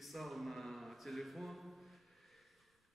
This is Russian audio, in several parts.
писал на телефон.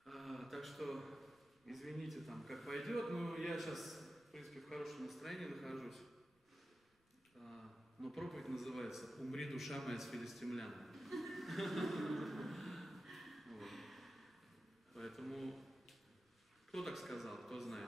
А, так что, извините, там, как пойдет, но я сейчас, в принципе, в хорошем настроении нахожусь. А, но проповедь называется «Умри, душа моя, с филистимлян». Поэтому, кто так сказал, кто знает?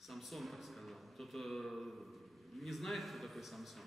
Самсон так сказал. Кто-то не знает, кто такой Самсон.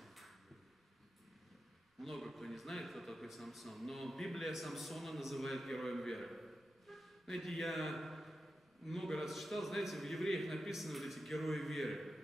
Много кто не знает, кто такой Самсон. Но Библия Самсона называет героем веры. Знаете, я много раз читал, знаете, в евреях написаны вот эти герои веры.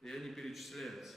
И они перечисляются.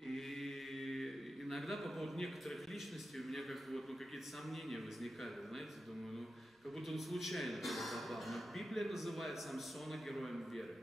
И иногда по поводу некоторых личностей у меня как вот, ну, какие-то сомнения возникали, знаете, думаю, ну, как будто он случайно попал. Но Библия называет Самсона героем веры.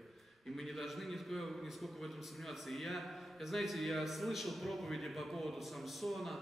И мы не должны нисколько, нисколько в этом сомневаться. И я, я, знаете, я слышал проповеди по поводу Самсона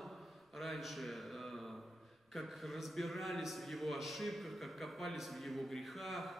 раньше, э, как разбирались в его ошибках, как копались в его грехах,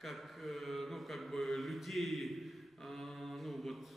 как, э, ну, как бы людей, э, ну, вот,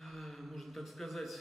э, можно так сказать,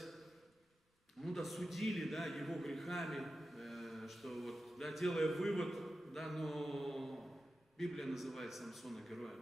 ну, да, судили, да, его грехами, э, что вот, да, делая вывод, да, но Библия называет Самсона героем.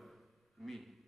Аминь.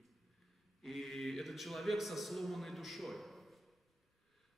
И этот человек со сломанной душой,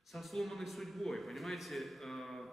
со сломанной судьбой, понимаете, э,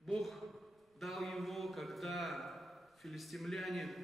Бог дал его, когда филистимляне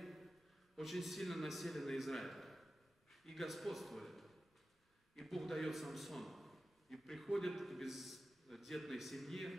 очень сильно насели на Израиль и господствовали. И Бог дает Самсона. И приходят к бездетной семье,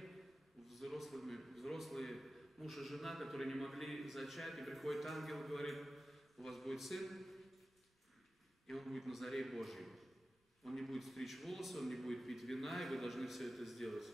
взрослыми, взрослые муж и жена, которые не могли зачать, и приходит ангел и говорит, у вас будет сын, и он будет на заре Божьей. Он не будет стричь волосы, он не будет пить вина, и вы должны все это сделать.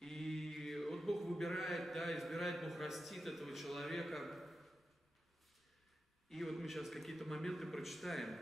И вот Бог выбирает, да, избирает, Бог растит этого человека. И вот мы сейчас какие-то моменты прочитаем.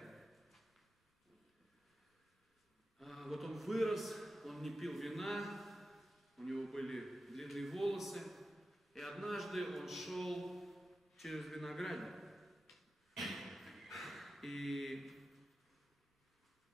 А, вот он вырос, он не пил вина, у него были длинные волосы, и однажды он шел через виноградник. И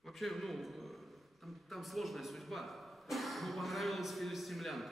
вообще, ну, там, там сложная судьба. Ему понравилась филистимлянка.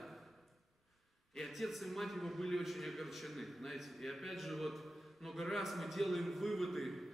И отец и мать его были очень огорчены, знаете. И опять же, вот много раз мы делаем выводы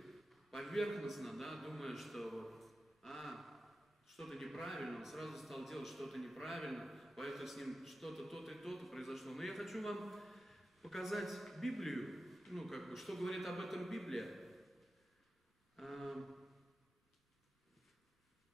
поверхностно, да, думая, что вот, а, что-то неправильно, он сразу стал делать что-то неправильно, поэтому с ним что-то, то-то и то-то произошло. Но я хочу вам показать Библию, ну, как бы, что говорит об этом Библия.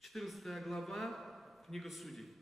14 эм, глава, книга Судей.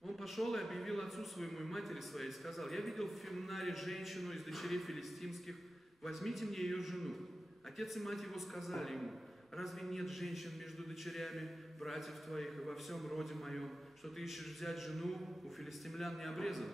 Он пошел и объявил отцу своему и матери своей, и сказал, «Я видел в Фемнаре женщину из дочерей филистимских, возьмите мне ее жену». Отец и мать его сказали ему, «Разве нет женщин между дочерями братьев твоих и во всем роде моем, что ты ищешь взять жену у филистимлян необрезанных?»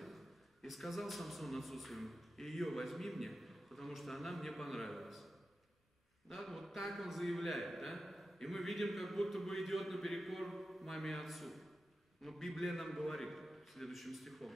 И сказал Самсон отцу своему, «Ее возьми мне, потому что она мне понравилась». Да, вот так он заявляет, да? И мы видим, как будто бы идет наперекор маме и отцу. Но Библия нам говорит следующим стихом.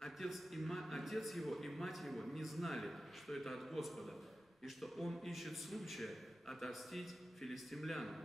Отец, и ма... Отец его и мать его не знали, что это от Господа, и что он ищет случая отомстить филистимлянам.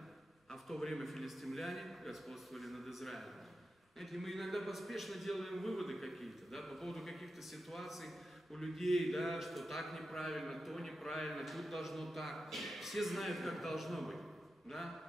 А в то время филистимляне господствовали над Израилем. Знаете, мы иногда поспешно делаем выводы какие-то, да, по поводу каких-то ситуаций у людей, да, что так неправильно, то неправильно, тут должно так. Все знают, как должно быть, да,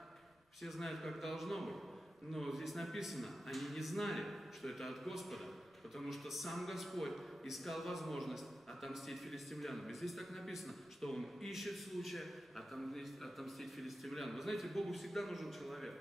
все знают, как должно быть. Но здесь написано, они не знали, что это от Господа, потому что сам Господь искал возможность отомстить филистимлянам. И здесь так написано, что Он ищет случая отомстить, отомстить филистимлянам. Вы знаете, Богу всегда нужен человек.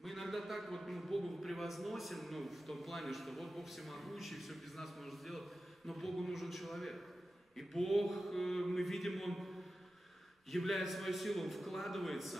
Мы иногда так вот ну, Богу превозносим, ну, в том плане, что вот Бог всемогущий, все без нас может сделать, но Богу нужен человек. И Бог, э, мы видим, Он являет свою силу, Он вкладывается,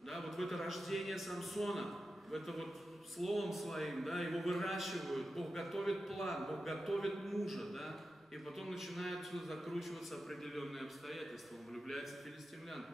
да, вот в это рождение Самсона, в это вот словом своим, да, его выращивают, Бог готовит план, Бог готовит мужа, да, и потом начинают закручиваться определенные обстоятельства, он влюбляется в филистимлянку.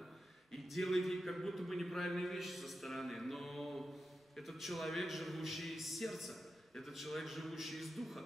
И делает ей как будто бы неправильные вещи со стороны, но этот человек, живущий из сердца, этот человек, живущий из духа,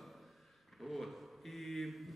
вот, и,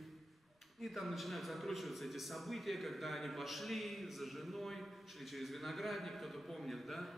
и там начинают закручиваться эти события, когда они пошли за женой, шли через виноградник, кто-то помнит, да,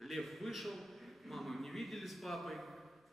лев вышел, маму не видели с папой,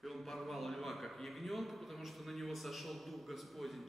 и он порвал льва, как ягненка, потому что на него сошел Дух Господень.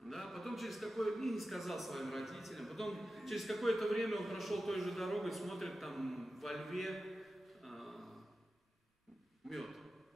Да? Потом через какое не, не сказал своим родителям, потом через какое-то время он прошел той же дорогой, смотрит там во льве э, мед,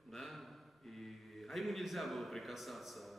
да, и, а ему нельзя было прикасаться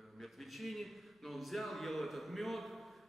к мертвечине, но он взял, ел этот мед,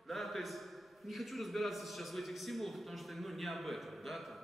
да, то есть не хочу разбираться сейчас в этих символах, потому что, ну, не об этом, да, там,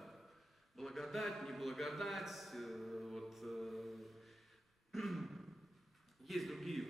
благодать, не благодать, э, вот, э, есть другие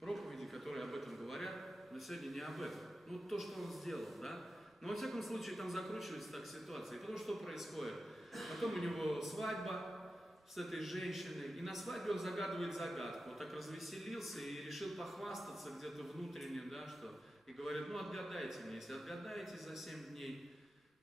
проповеди, которые об этом говорят, но сегодня не об этом. Ну, то, что он сделал, да. Но, во всяком случае, там закручивается так ситуация. И потом что происходит? Потом у него свадьба с этой женщиной, и на свадьбе он загадывает загадку. Вот так развеселился и решил похвастаться где-то внутренне, да, что... И говорит, ну, отгадайте мне, если отгадаете за 7 дней,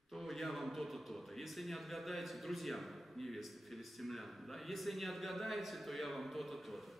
то я вам то-то, то-то. Если не отгадаете, друзьям невесты филистимлян, да, если не отгадаете, то я вам то-то, то-то.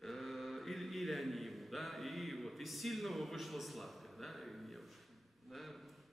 Э, или, или они ему, да, и вот из сильного вышло сладкое, да, девушка, да,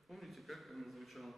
помните, как она звучала?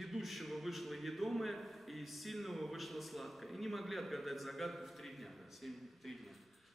Едущего вышло едомое, и из сильного вышло сладкое. И не могли отгадать загадку в три дня, да, семь, три дня.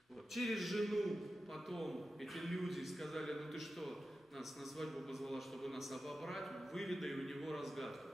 Вот. Через жену потом эти люди сказали, ну ты что, нас на свадьбу позвала, чтобы нас обобрать, выведай у него разгадку.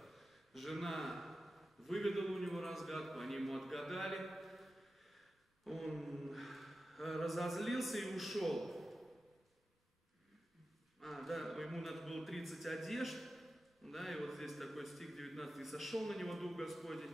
Жена выведала у него разгадку, они ему отгадали. Он разозлился и ушел. А, да, ему надо было 30 одежд, да, и вот здесь такой стих 19, «И сошел на него Дух Господень,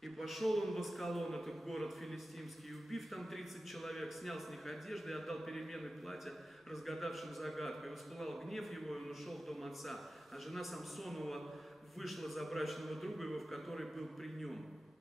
и пошел он в Аскалон, это город филистимский, и убив там 30 человек, снял с них одежды и отдал перемены платья, разгадавшим загадку. И воспылал гнев его, и он ушел в дом отца. А жена Самсонова вышла за брачного друга его, в который был при нем,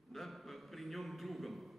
да, при нем другом.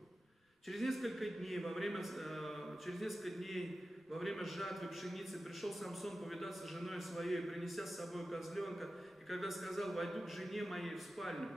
Через несколько дней во время, э, через несколько дней во время жатвы пшеницы пришел Самсон повидаться с женой своей, принеся с собой козленка, и когда сказал, войду к жене моей в спальню,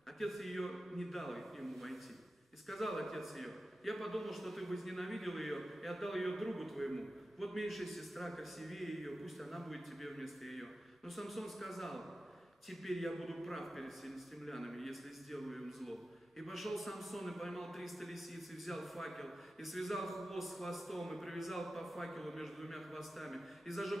отец ее не дал ему войти. И сказал отец ее, я подумал, что ты возненавидел ее и отдал ее другу твоему. Вот меньшая сестра красивее ее, пусть она будет тебе вместо ее. Но Самсон сказал, Теперь я буду прав перед филистимлянами, если сделаю им зло. И пошел Самсон и поймал триста лисиц, и взял факел, и связал хвост с хвостом, и привязал по факелу между двумя хвостами, и зажег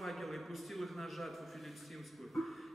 факел, и пустил их на жатву филистимскую,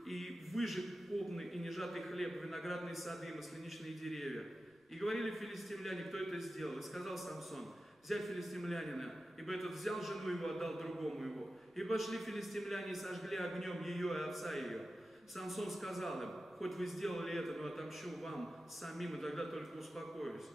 и выжег обный и нежатый хлеб, виноградные сады и масляничные деревья. И говорили филистимляне, кто это сделал, и сказал Самсон, взять филистимлянина, ибо этот взял жену его, отдал другому его. И пошли филистимляне и сожгли огнем ее и отца ее. Самсон сказал им, хоть вы сделали это, но отомщу вам самим, и тогда только успокоюсь.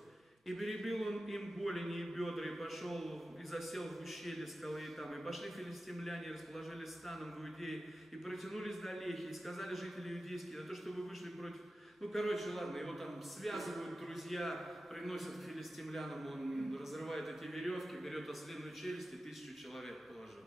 И перебил он им голени и бедра, и пошел, и засел в ущелье скалы и там. И пошли филистимляне, и расположились станом в Иудее, и протянулись до Лехи, и сказали жители иудейские, за то, что вы вышли против... Ну, короче, ладно, его там связывают друзья, приносят филистимлянам, он разрывает эти веревки, берет ослиную челюсть и тысячу человек положил.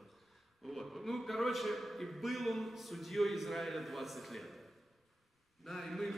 Вот. Ну, короче, и был он судьей Израиля 20 лет. Да, и мы,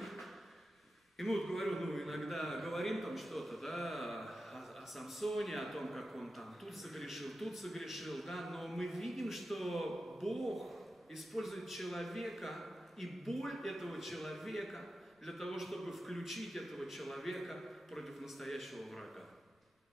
и мы вот говорю, ну, иногда говорим там что-то, да, о, о Самсоне, о том, как он там тут согрешил, тут согрешил, да, но мы видим, что Бог использует человека и боль этого человека для того, чтобы включить этого человека против настоящего врага.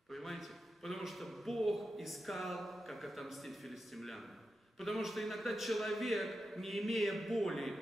Понимаете? Потому что Бог искал, как отомстить филистимлянам. Потому что иногда человек, не имея боли,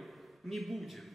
не будет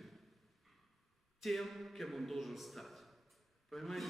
тем, кем он должен стать. Понимаете?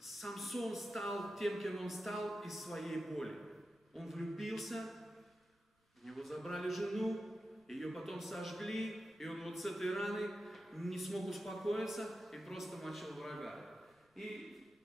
Самсон стал тем, кем он стал из своей боли. Он влюбился, у него забрали жену, ее потом сожгли, и он вот с этой раны не смог успокоиться и просто мочил врага. И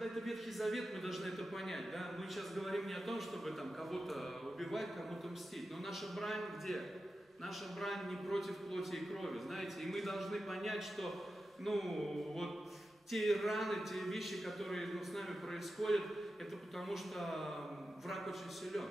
это Ветхий Завет, мы должны это понять, да? Мы сейчас говорим не о том, чтобы там кого-то убивать, кому-то мстить, но наша брань где? Наша брань не против плоти и крови, знаете, и мы должны понять, что, ну, вот те раны, те вещи, которые ну, с нами происходят, это потому что враг очень силен,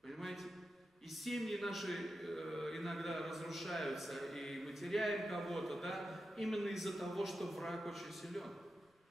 понимаете? И семьи наши э, иногда разрушаются, и мы теряем кого-то, да, именно из-за того, что враг очень силен.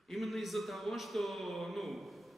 Именно из-за того, что, ну,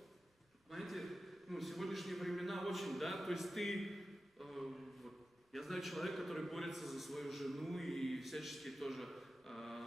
знаете, ну, сегодняшние времена очень, да, то есть ты, я знаю человека, который борется за свою жену и всячески тоже э,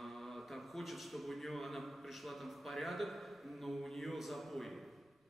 хочет, чтобы у нее она пришла там в порядок, но у нее запой,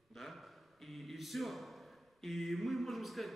да, и, и все. И мы можем сказать,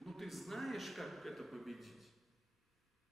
ну ты знаешь, как это победить?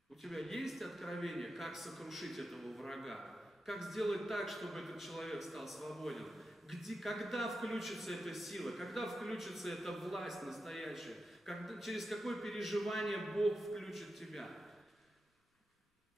У тебя есть откровение, как сокрушить этого врага? Как сделать так, чтобы этот человек стал свободен? Где, когда включится эта сила? Когда включится эта власть настоящая? Когда, через какое переживание Бог включит тебя?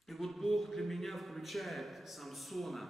И вот Бог для меня включает Самсона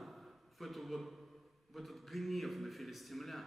в, эту вот, в этот гнев на филистимлян.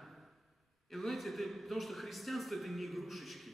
И знаете, это, потому что христианство это не игрушечки.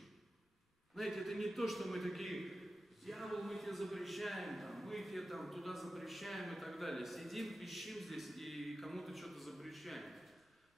Знаете, это не то, что мы такие, дьявол, мы тебе запрещаем, там, мы тебе там туда запрещаем и так далее. Сидим, пищим здесь и кому-то что-то запрещаем.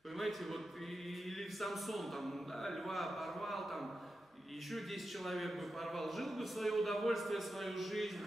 Понимаете, вот или Самсон там, да, льва порвал, там, еще 10 человек бы порвал, жил бы свое удовольствие, свою жизнь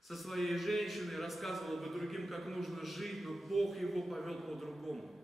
со своей женщиной, рассказывал бы другим, как нужно жить, но Бог его повел по-другому.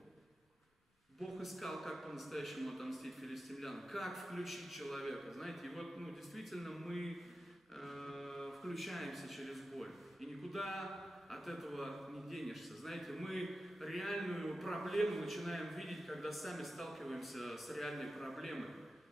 Бог искал, как по-настоящему отомстить филистимлян, как включить человека. Знаете, и вот ну, действительно мы э, включаемся через боль. И никуда от этого не денешься. Знаете, мы реальную проблему начинаем видеть, когда сами сталкиваемся с реальной проблемой.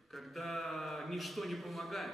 Когда ничто не помогает.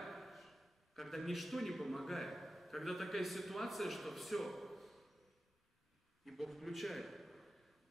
Когда ничто не помогает. Когда такая ситуация, что все. И Бог включает.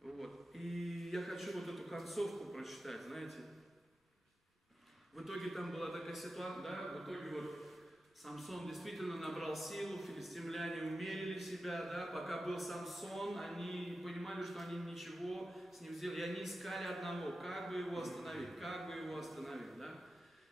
Вот. И я хочу вот эту концовку прочитать, знаете. В итоге там была такая ситуация, да, в итоге вот Самсон действительно набрал силу, филистимляне умерили себя, да, пока был Самсон, они понимали, что они ничего с ним сделали, и они искали одного, как бы его остановить, как бы его остановить, да.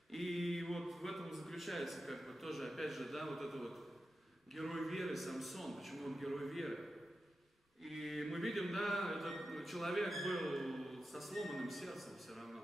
И вот в этом заключается, как бы тоже, опять же, да, вот это вот герой веры Самсон, почему он герой веры. И мы видим, да, этот человек был со сломанным сердцем все равно.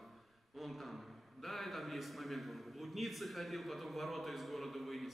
Он там, да, и там есть момент, он в блуднице ходил, потом ворота из города вынес.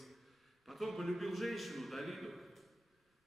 Потом полюбил женщину, Далиду.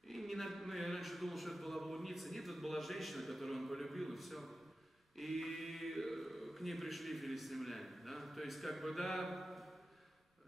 И не, ну, я раньше думал, что это была блудница. Нет, это была женщина, которую он полюбил, и все. И э, к ней пришли филистимляне, да. То есть, как бы, да,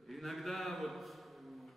иногда вот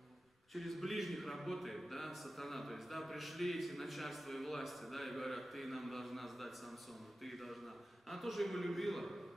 через ближних работает, да, сатана, то есть, да, пришли эти начальства и власти, да, и говорят, ты нам должна сдать Самсону, ты должна. Она тоже его любила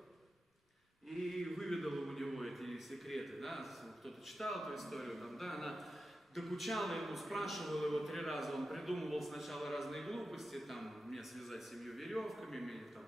и выведала у него эти секреты, да, кто-то читал эту историю, там, да, она докучала ему, спрашивала его три раза, он придумывал сначала разные глупости, там, мне связать семью веревками, мне там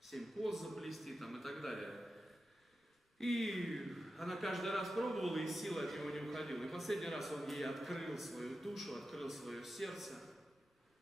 семь коз заплести, там, и так далее. И она каждый раз пробовала, и сила от него не уходила. И последний раз он ей открыл свою душу, открыл свое сердце.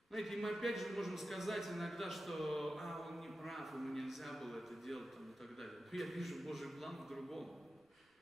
Знаете, и мы опять же можем сказать иногда, что а, он не прав, ему нельзя было это делать там, и так далее. Но я вижу Божий план в другом.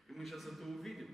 И мы сейчас это увидим.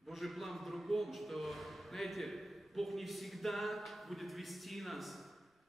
Божий план в другом, что, знаете, Бог не всегда будет вести нас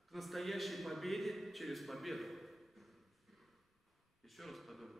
к настоящей победе через победу. Еще раз подумайте.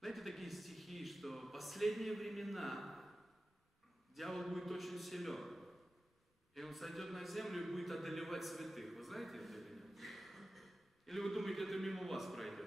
Знаете такие стихи, что последние времена дьявол будет очень силен. И он сойдет на землю и будет одолевать святых. Вы знаете это или нет? Или вы думаете, это мимо вас пройдет?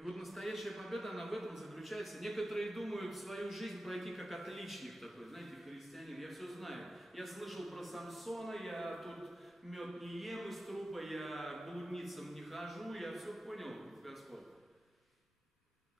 И вот настоящая победа, она в этом заключается. Некоторые думают свою жизнь пройти как отличник такой, знаете, христианин. Я все знаю. Я слышал про Самсона, я тут мед не ем из трупа, я блудницам не хожу, я все понял, Господь.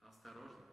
Осторожно.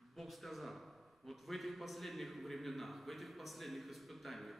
Бог сказал, вот в этих последних временах, в этих последних испытаниях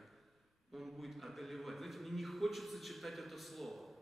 Он будет одолевать. Знаете, мне не хочется читать это слово.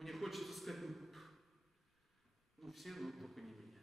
Мне хочется сказать, ну, ну все, но только не меня.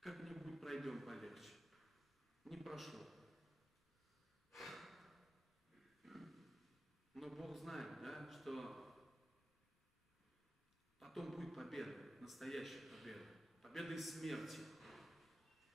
Как-нибудь пройдем полегче. Не прошло. Но Бог знает, да, что потом будет победа, настоящая победа. Победа из смерти.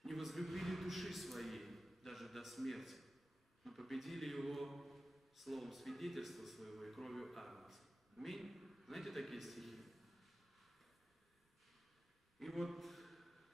Не возлюбили души своей даже до смерти, но победили его словом свидетельства своего и кровью. Знаете такие стихи? И вот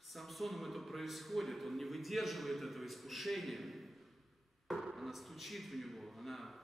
с Самсоном это происходит, он не выдерживает этого искушения, она стучит в него, она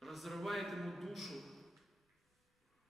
разрывает ему душу.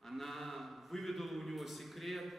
Она выведала у него секрет,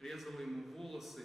резала ему волосы.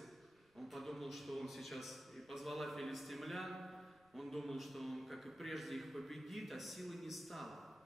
Он подумал, что он сейчас и позвала филистимлян, он думал, что он, как и прежде, их победит, а силы не стало.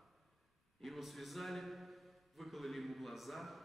Его связали, выкололи ему глаза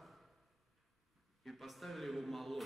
и поставили его молоть,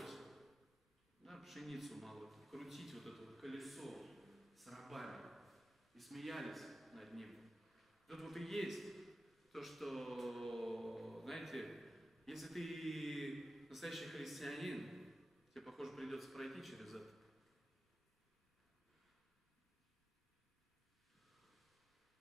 да, пшеницу молоть, крутить вот это вот колесо с рабами. И смеялись над ним. Это вот и есть то, что, знаете, если ты настоящий христианин, тебе, похоже, придется пройти через это.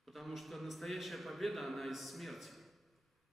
Потому что настоящая победа, она из смерти.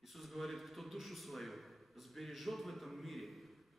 Иисус говорит, кто душу свою сбережет в этом мире,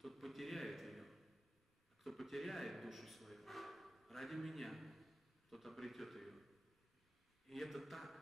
тот потеряет ее. А кто потеряет душу свою ради меня, тот обретет ее. И это так.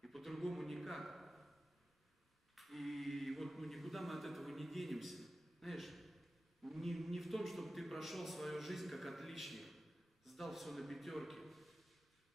И по-другому никак. И вот ну, никуда мы от этого не денемся. Знаешь, не, не в том, чтобы ты прошел свою жизнь как отличник, сдал все на пятерки.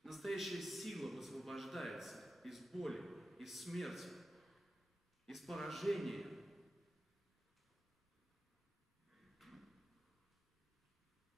Настоящая сила высвобождается из боли, из смерти, из поражения.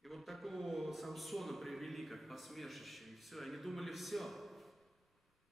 И вот такого Самсона привели как посмешище. И все, они думали, все,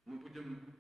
мы будем,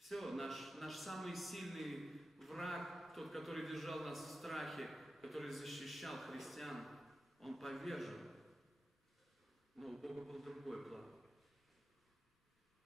все, наш, наш самый сильный враг, тот, который держал нас в страхе, который защищал христиан, он повержен. Но у Бога был другой план.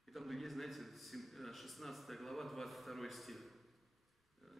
И там есть, знаете, 16 э, глава, 22 стих.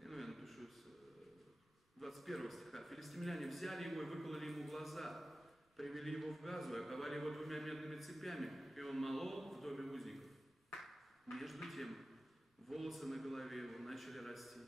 Ну, я напишу с 21 э, стиха. Филистимляне взяли его и выкололи ему глаза, привели его в газу и оковали его двумя медными цепями, и он молол в доме узников. Между тем, волосы на голове его начали расти,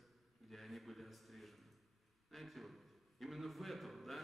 где они были острижены. Знаете, вот именно в этом, да,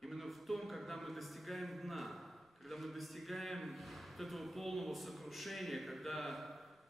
именно в том, когда мы достигаем дна, когда мы достигаем вот этого полного сокрушения, когда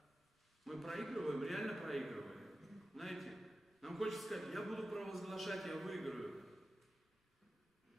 мы проигрываем, реально проигрываем. Знаете, нам хочется сказать, я буду провозглашать, я выиграю.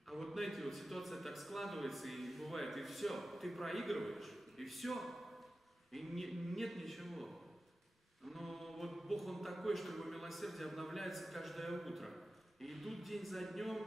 А вот знаете, вот ситуация так складывается и бывает, и все, ты проигрываешь, и все, и не, нет ничего. Но вот Бог, Он такой, что Его милосердие обновляется каждое утро. И идут день за днем,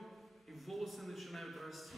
и волосы начинают расти.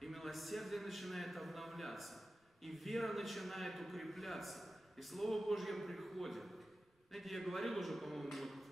И милосердие начинает обновляться. И вера начинает укрепляться. И Слово Божье приходит. Знаете, я говорил уже, по-моему, вот,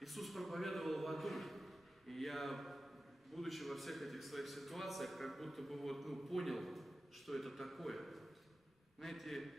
Иисус проповедовал в аду. И я, будучи во всех этих своих ситуациях, как будто бы вот, ну, понял, что это такое. Знаете,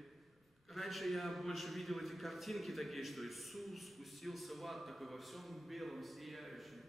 раньше я больше видел эти картинки такие, что Иисус спустился в ад, такой во всем белом, сияющем,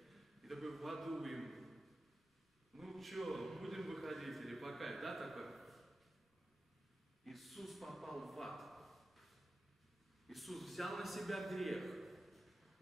и такой в аду им. Ну что, будем выходить или пока, да, такой? Иисус попал в ад. Иисус взял на себя грех.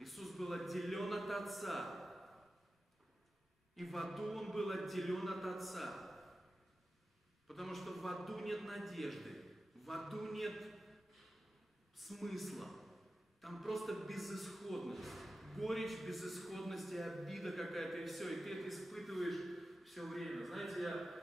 Иисус был отделен от Отца. И в аду Он был отделен от Отца. Потому что в аду нет надежды. В аду нет смысла. Там просто безысходность. Горечь, безысходность и обида какая-то, и все. И ты это испытываешь все время. Знаете, я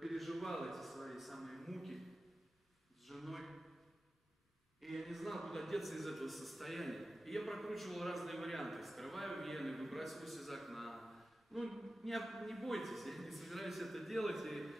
переживал эти свои самые муки с женой. И я не знал, куда деться из этого состояния. И я прокручивал разные варианты. Скрываю вены, выбрасываюсь из окна. Ну, не, не бойтесь, я не собираюсь это делать. И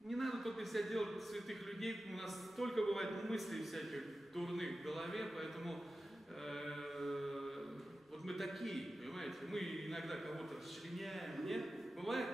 не надо только себя делать святых людей, у нас столько бывает мыслей всяких дурных в голове, поэтому э, вот мы такие, понимаете, мы иногда кого-то расчленяем, нет? Бывает?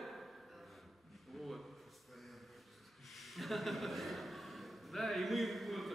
Вот. Да, и мы,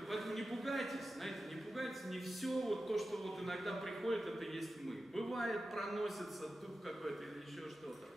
поэтому не пугайтесь, знаете, не пугайтесь, не все вот то, что вот иногда приходит, это есть мы. Бывает, проносится дух какой-то или еще что-то.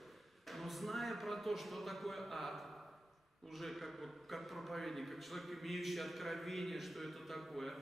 Но зная про то, что такое ад, уже как, вот, как проповедник, как человек, имеющий откровение, что это такое,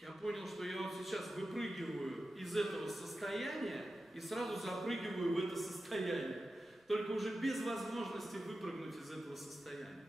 я понял, что я вот сейчас выпрыгиваю из этого состояния и сразу запрыгиваю в это состояние. Только уже без возможности выпрыгнуть из этого состояния.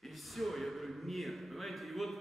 И все, я говорю, нет, понимаете, и вот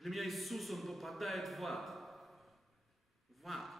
для меня Иисус, Он попадает в ад. В ад.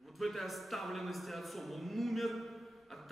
Вот в этой оставленности Отцом. Он умер,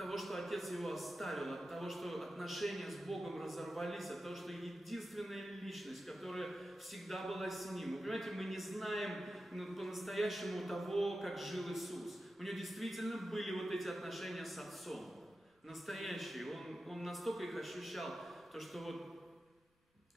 того, что отец его оставил, от того, что отношения с Богом разорвались, от того, что единственная личность, которая всегда была с ним. Вы понимаете, мы не знаем ну, по-настоящему того, как жил Иисус. У него действительно были вот эти отношения с отцом. Настоящие. Он, он настолько их ощущал, то, что вот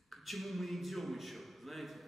к чему мы идем еще, знаете.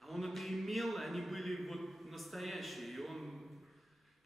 А он это имел, и они были вот настоящие, и он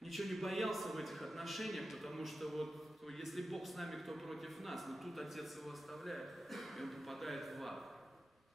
ничего не боялся в этих отношениях, потому что вот ну, если Бог с нами, кто против нас, но тут Отец его оставляет, и он попадает в ад.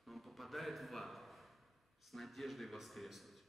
Но он попадает в ад с надеждой воскреснуть.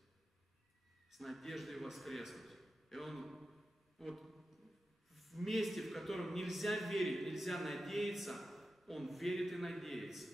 С надеждой воскреснуть. И он вот в месте, в котором нельзя верить, нельзя надеяться, он верит и надеется,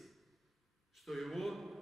что его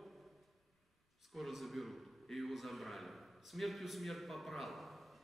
скоро заберут. И его забрали. Смертью смерть попрала.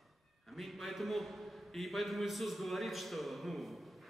Аминь. Поэтому, и поэтому Иисус говорит, что, ну,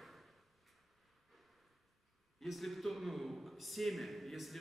если кто, ну, семя, если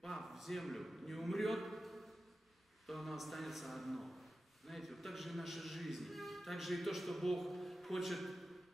пав в землю не умрет, то оно останется одно. Знаете, вот так же и наша жизнь, так же и то, что Бог хочет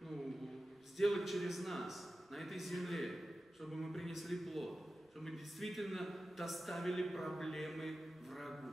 ну, сделать через нас на этой земле, чтобы мы принесли плод, чтобы мы действительно доставили проблемы врагу.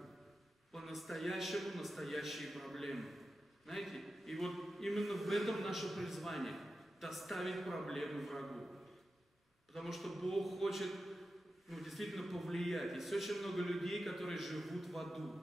По-настоящему настоящие проблемы. Знаете, и вот именно в этом наше призвание – доставить проблемы врагу. Потому что Бог хочет ну, действительно повлиять. Есть очень много людей, которые живут в аду.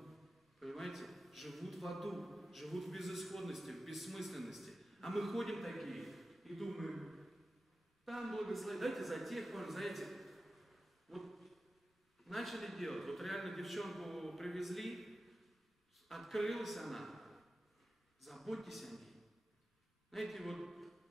Понимаете? Живут в аду, живут в безысходности, в бессмысленности. А мы ходим такие и думаем, там благослови, дайте за тех, за этих. Вот начали делать. Вот реально девчонку привезли, открылась она, Заботьтесь о ней. Знаете, вот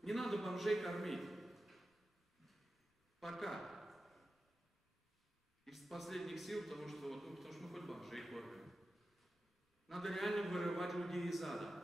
не надо бомжей кормить. Пока. Из последних сил, потому что, вот, ну, потому что мы хоть бомжей кормим. Надо реально вырывать людей из ада.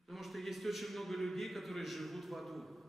Потому что есть очень много людей, которые живут в аду.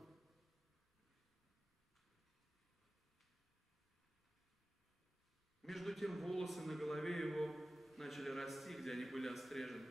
Между тем волосы на голове его начали расти, где острижены.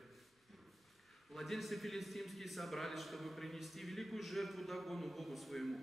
Владельцы филистимские собрались, чтобы принести великую жертву Дагону, Богу своему,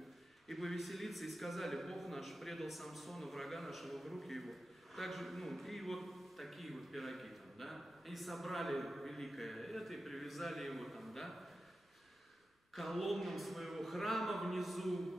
и повеселиться, и сказали, Бог наш предал Самсона, врага нашего, в руки его. Также, ну, и вот такие вот пироги там, да. И собрали великое это, и привязали его там, да, колоннам своего храма внизу.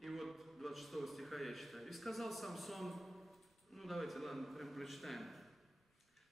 И вот 26 стиха я читаю. «И сказал Самсон ну давайте, ладно, прям прочитаем.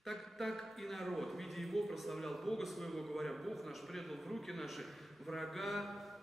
Так, так и народ, видя его, прославлял Бога своего, говоря, Бог наш предал в руки наши врага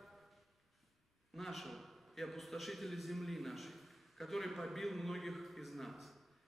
нашего и опустошителя земли нашей, который побил многих из нас.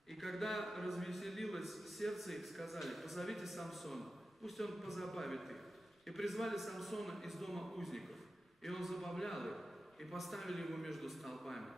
И когда развеселилось сердце их, сказали, позовите Самсона, пусть он позабавит их. И призвали Самсона из дома узников, и он забавлял их, и поставили его между столбами.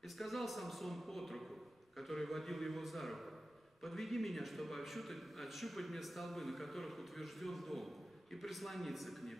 И сказал Самсон отруку, который водил его за руку. Подведи меня, чтобы отщупать, отщупать мне столбы, на которых утвержден дом, и прислониться к ним.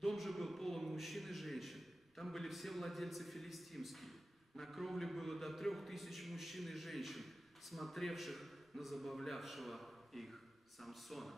Дом же был полон мужчин и женщин. Там были все владельцы филистимские. На кровле было до трех тысяч мужчин и женщин, смотревших на забавлявшего их Самсона.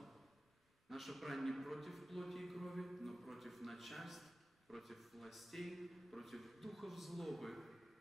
Наша брань не против плоти и крови, но против начальств, против властей, против духов злобы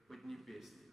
поднебесных.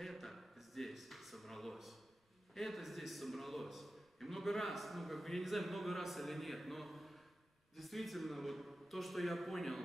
Это здесь собралось. Это здесь собралось. И много раз, ну как бы, я не знаю, много раз или нет, но действительно, вот то, что я понял,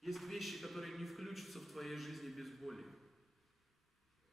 есть вещи, которые не включатся в твоей жизни без боли.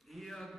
И я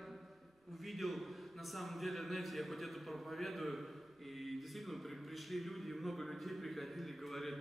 увидел, на самом деле, знаете, я хоть это проповедую, и действительно при, пришли люди, и много людей приходили и говорят,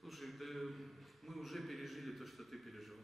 слушай, да мы уже пережили то, что ты пережил.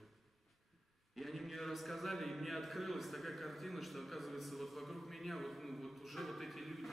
И они мне рассказали, и мне открылась такая картина, что оказывается вот вокруг меня вот, ну, вот уже вот эти люди,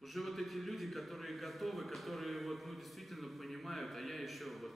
уже вот эти люди, которые готовы, которые вот, ну, действительно понимают, а я еще вот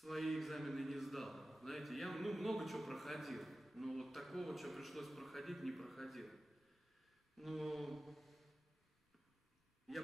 свои экзамены не сдал. Знаете, я ну, много чего проходил, но вот такого, что пришлось проходить, не проходил. Но я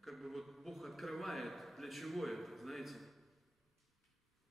как бы вот Бог открывает, для чего это, знаете.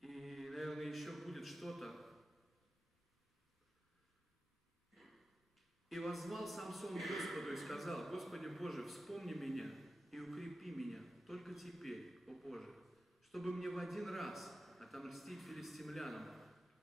И, наверное, еще будет что-то, И, воззвал Самсон Господу и сказал, Господи Боже, вспомни меня и укрепи меня только теперь, о Боже, чтобы мне в один раз отомстить филистимлянам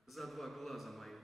за два глаза моих.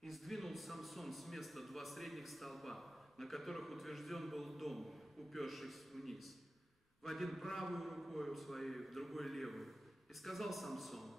И сдвинул Самсон с места два средних столба, на которых утвержден был дом, упершись вниз. В один правую рукою своей, в другой левую. И сказал Самсон,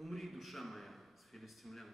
умри, душа моя, с филистимлянами.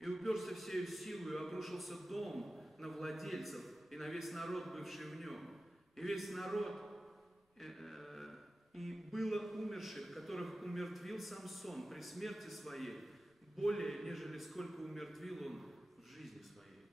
И уперся всею силу, и обрушился дом на владельцев и на весь народ, бывший в нем. И весь народ, э, э, и было умерших, которых умертвил Самсон при смерти своей, более, нежели сколько умертвил он в жизни своей.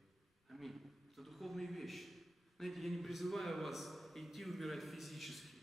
Аминь. Это духовные вещи. Знаете, я не призываю вас идти умирать физически,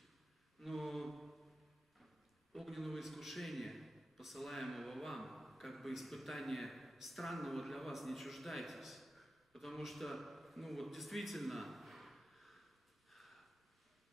но огненного искушения, посылаемого вам, как бы испытание странного для вас, не чуждайтесь. Потому что, ну вот действительно,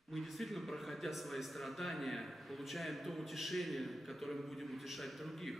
мы действительно, проходя свои страдания, получаем то утешение, которым будем утешать других.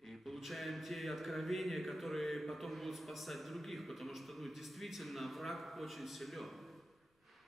И получаем те откровения, которые потом будут спасать других, потому что, ну, действительно, враг очень силен.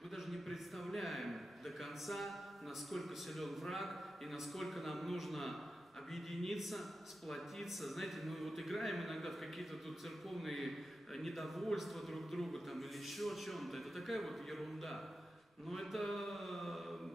Мы даже не представляем до конца, насколько силен враг и насколько нам нужно объединиться, сплотиться. Знаете, мы вот играем иногда в какие-то тут церковные э, недовольства друг друга там или еще о чем-то. Это такая вот ерунда. Но это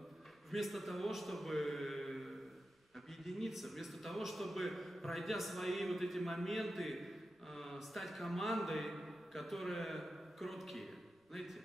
вместо того, чтобы объединиться, вместо того, чтобы, пройдя свои вот эти моменты, э, стать командой, которая кроткие. Знаете,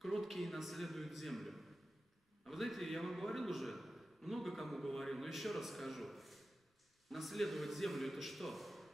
кроткие наследуют землю. А вы знаете, я вам говорил уже, много кому говорил, но еще раз скажу. Наследовать землю это что?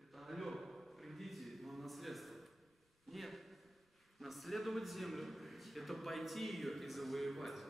Это алло, придите, вам наследство. Нет. Наследовать землю – это пойти ее и завоевать.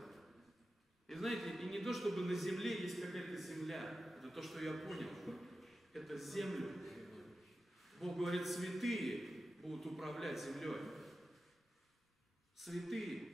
И знаете, и не то, чтобы на земле есть какая-то земля, это то, что я понял. Это землю. Бог говорит, святые будут управлять землей. Святые,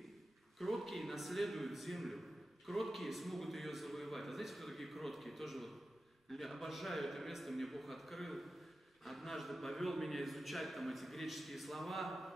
кроткие наследуют землю. Кроткие смогут ее завоевать. А знаете, кто такие кроткие? Тоже вот обожаю это место, мне Бог открыл. Однажды повел меня изучать там эти греческие слова.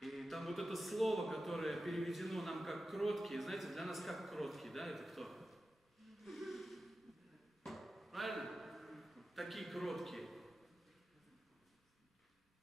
И там вот это слово, которое переведено нам как кроткие, знаете, для нас как кроткие, да, это кто? Правильно? Такие кроткие.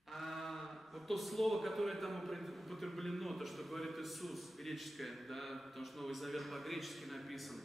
А вот то слово, которое там употреблено, то, что говорит Иисус, греческое, да, потому что Новый Завет по-гречески написан.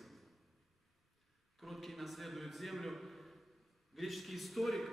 Кроткие наследуют землю. Греческий историк,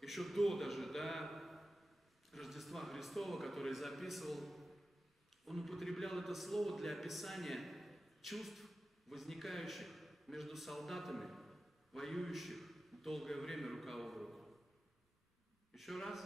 еще до даже, да, Рождества Христова, который записывал, он употреблял это слово для описания чувств, возникающих между солдатами, воюющих долгое время рука об руку. Еще раз.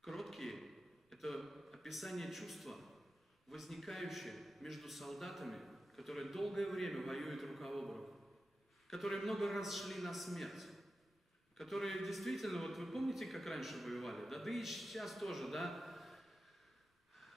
Кроткие – это описание чувства, возникающее между солдатами, которые долгое время воюют рука об руку, которые много раз шли на смерть, которые действительно, вот вы помните, как раньше воевали, да, да и сейчас тоже, да,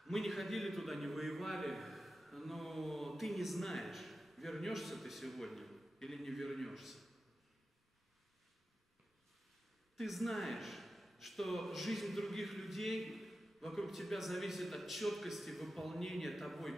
мы не ходили туда, не воевали, но ты не знаешь, вернешься ты сегодня или не вернешься. Ты знаешь, что жизнь других людей вокруг тебя зависит от четкости выполнения тобой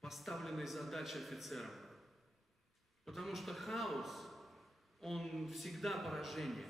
поставленной задачи офицером. Потому что хаос – он всегда поражение.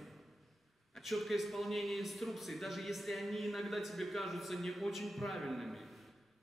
А четкое исполнение инструкций, даже если они иногда тебе кажутся не очень правильными,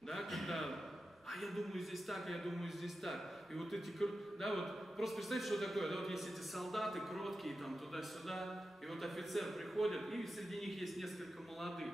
да, когда, а я думаю здесь так, а я думаю здесь так, и вот эти, да, вот, просто представьте, что такое, да, вот есть эти солдаты кроткие, там, туда-сюда, и вот офицер приходит, и среди них есть несколько молодых,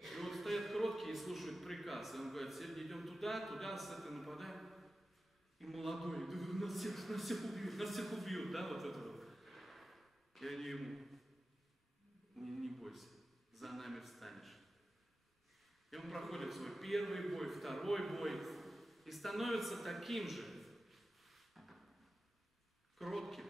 и вот стоят кроткие и слушают приказ, и он говорит, сегодня идем туда, туда, с этой нападаем, и молодой, нас всех, нас всех убьют, нас всех убьют, да, вот это вот. И они ему, не, не бойся, за нами встанешь. И он проходит свой первый бой, второй бой, и становится таким же, кротким.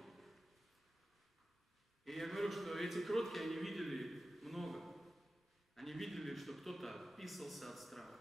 И я говорю, что эти кроткие, они видели много. Они видели, что кто-то отписался от страха.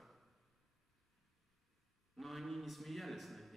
Но они не смеялись над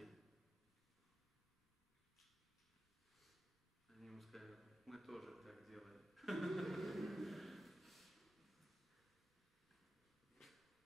мы тоже так делаем.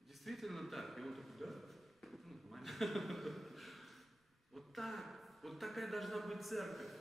Действительно так. И он такой, да? Ну, нормально. Вот так. Вот такая должна быть церковь.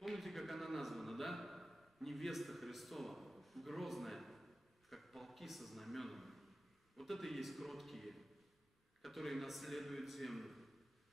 Помните, как она названа, да? Невеста Христова. Грозная, как полки со знаменами. Вот это и есть кроткие, которые наследуют землю.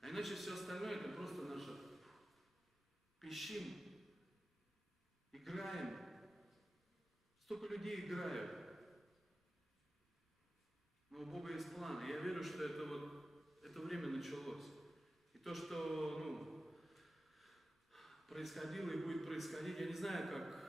А иначе все остальное это просто наше пищим, играем. Столько людей играют. Но у Бога есть план. И я верю, что это вот это время началось. И то, что ну, происходило и будет происходить, я не знаю, как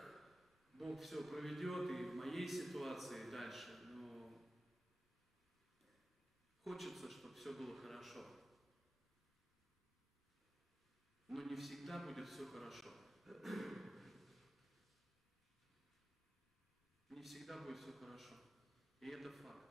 Бог все проведет и в моей ситуации дальше, но хочется, чтобы все было хорошо. Но не всегда будет все хорошо. Не всегда будет все хорошо. И это факт.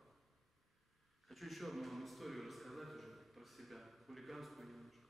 Хочу еще одну вам историю рассказать уже про себя, хулиганскую немножко.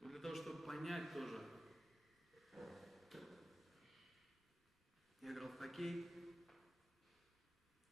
Но для того, чтобы понять тоже. Хоккей,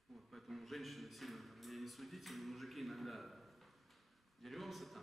вот, поэтому женщины сильно там, меня не судите, но мужики иногда деремся там,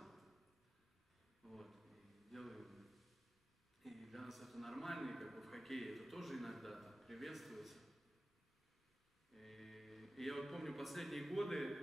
вот, и делаем. И для нас это нормально, и как бы в хоккее это тоже иногда там, приветствуется. И, и я вот помню последние годы,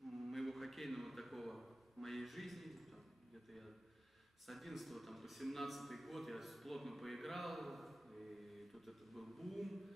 моего хоккейного такого моей жизни, где-то я с 11 там, по 17 год я плотно поиграл, и тут это был бум.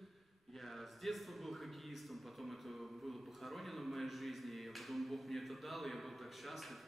Я с детства был хоккеистом, потом это было похоронено в моей жизни, а потом Бог мне это дал, и я был так счастлив.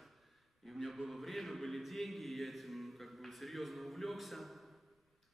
И у меня было время, были деньги, и я этим как бы серьезно увлекся.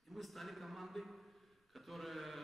И мы стали командой, которая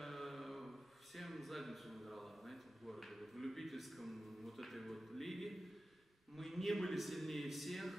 всем задницу играла, знаете, в городе, вот в любительском вот этой вот лиге. Мы не были сильнее всех,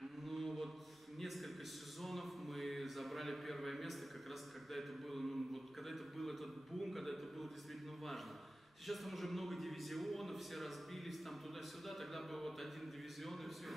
но вот несколько сезонов мы забрали первое место, как раз когда это было, ну вот когда это был этот бум, когда это было действительно важно. Сейчас там уже много дивизионов, все разбились там туда-сюда, тогда был вот один дивизион и все.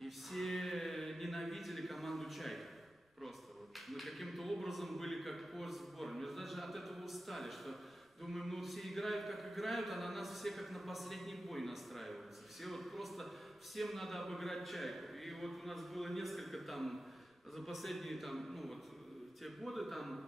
И все ненавидели команду Чайка. Просто вот. Мы каким-то образом были как в горы. Мы даже от этого устали, что думаем, ну все играют как играют, а на нас все как на последний бой настраиваются. Все вот просто, всем надо обыграть Чайку. И вот у нас было несколько там, за последние там, ну вот, те годы там,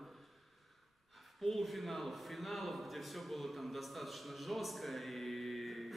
полуфиналов, финалов, где все было там достаточно жестко, и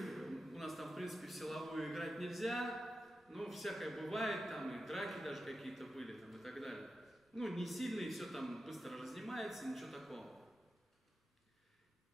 у нас там, в принципе, силовую играть нельзя, ну, всякое бывает, там и драки даже какие-то были, там и так далее. Ну, не сильные, все там быстро разнимается, ничего такого.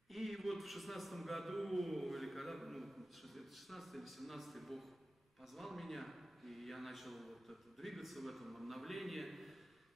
И вот в шестнадцатом году, или когда, ну, 16 или 17 Бог позвал меня, и я начал вот это, двигаться в этом обновлении.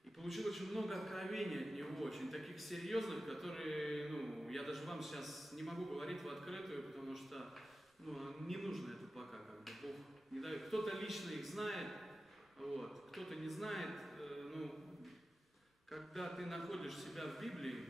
И получил очень много откровений от него, очень таких серьезных, которые, ну, я даже вам сейчас не могу говорить в открытую, потому что, ну, не нужно это пока, как бы Бог не дает. Кто-то лично их знает, вот, кто-то не знает, э, ну, когда ты находишь себя в Библии,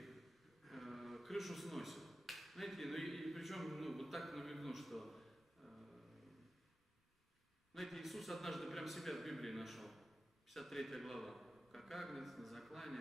э, крышу сносит. Знаете, ну и, и причем, ну, вот так намекну, что, знаете, Иисус однажды прям себя в Библии нашел, 53 глава как агнец, на заклане.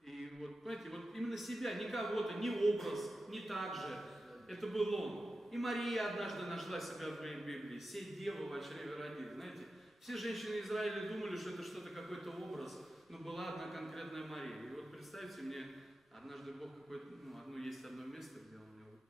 И вот, понимаете, вот именно себя, не кого-то, не образ, не так же. Это был он. И Мария однажды нашла себя в Библии. Все девы в чреве родит. Знаете, все женщины Израиля думали, что это что-то, какой-то образ, но была одна конкретная Мария. И вот представьте мне, однажды Бог какой-то, ну, одно есть одно место, где он мне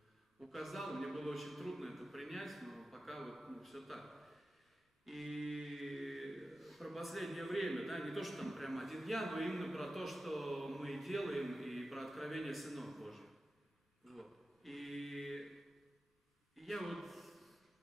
указал, мне было очень трудно это принять, но пока вот ну, все так. И про последнее время, да, не то, что там прям один я, но именно про то, что мы делаем, и про откровение сынов Божьих. Вот. И, я вот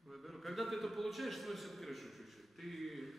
говорю, когда ты это получаешь, сносит крышу чуть-чуть. Ты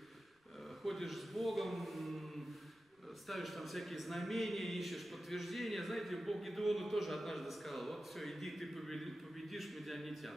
э, ходишь с Богом, ставишь там всякие знамения, ищешь подтверждения. Знаете, Бог Гедеону тоже однажды сказал, вот все, иди, ты победишь медианитян.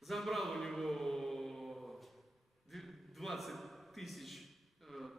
Забрал у него 20 тысяч,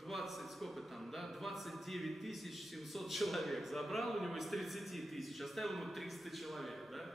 20, сколько там, да, 29 тысяч 700 человек. Забрал у него из 30 тысяч, оставил ему 300 человек, да,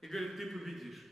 и говорит, ты победишь.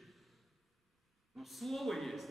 Ну, слово есть,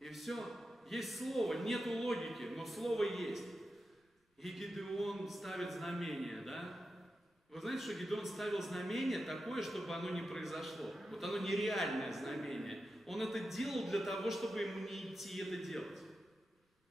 и все. Есть слово, нету логики, но слово есть. И Гидеон ставит знамение, да? Вы знаете, что Гидеон ставил знамение такое, чтобы оно не произошло. Вот оно нереальное знамение. Он это делал для того, чтобы ему не идти это делать.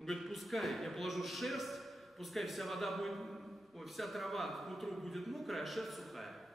Он говорит, пускай я положу шерсть, пускай вся вода будет, ой, вся трава к утру будет мокрая, а шерсть сухая.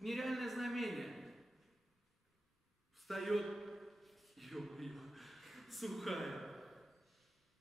Нереальное знамение. Встает, ё сухая.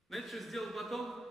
Знаете, что сделал потом?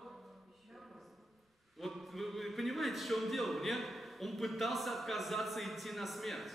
Вот вы, вы понимаете, что он делал, нет? Он пытался отказаться идти на смерть.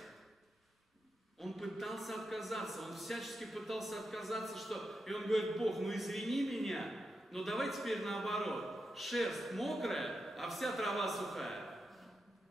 Он пытался отказаться, он всячески пытался отказаться, что... И он говорит, Бог, ну извини меня, но давай теперь наоборот. Шерсть мокрая, а вся трава сухая.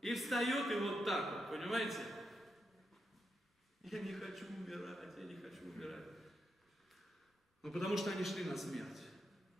И встает и вот так вот, понимаете? Я не хочу умирать, я не хочу умирать. Ну потому что они шли на смерть.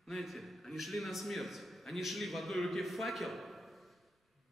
Знаете, они шли на смерть. Они шли в одной руке факел,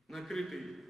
накрытый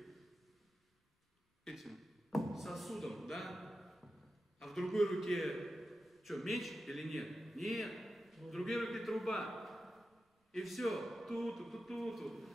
этим сосудом, да? А в другой руке, что, меч или нет? Нет. В другой руке труба. И все, туту, ту туту.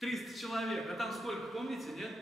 300 человек, а там сколько, помните, нет?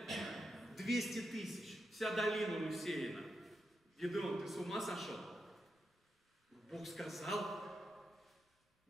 200 тысяч. Вся долина усеяна. Гедеон, ты с ума сошел? Бог сказал.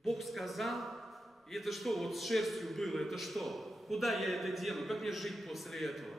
Бог сказал. И это что, вот с шерстью было, это что? Куда я это дену? Как мне жить после этого?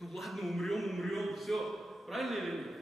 Ну ладно, умрем, умрем, все. Правильно или нет?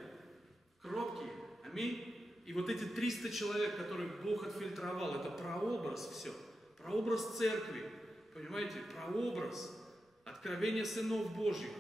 Кроткие. Аминь. И вот эти 300 человек, которых Бог отфильтровал, это прообраз все. Прообраз церкви. Понимаете? Прообраз. Откровение сынов Божьих.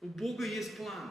У Бога есть план.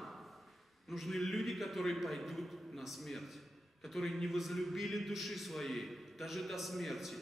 Нужны люди, которые пойдут на смерть, которые не возлюбили души своей, даже до смерти,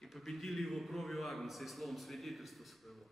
и победили его кровью Агнца и словом свидетельства своего.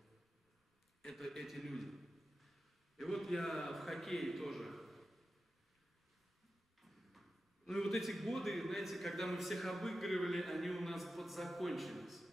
Это эти люди. И вот я в хоккее тоже. Ну и вот эти годы, знаете, когда мы всех обыгрывали, они у нас подзакончились.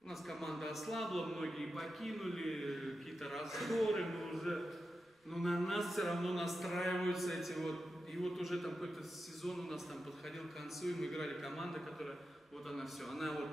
У нас команда ослабла, многие покинули, какие-то раздоры, мы уже, но на нас все равно настраиваются эти вот, и вот уже там какой-то сезон у нас там подходил к концу, и мы играли команда, которая, вот она все, она вот,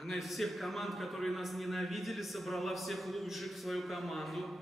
она из всех команд, которые нас ненавидели, собрала всех лучших в свою команду.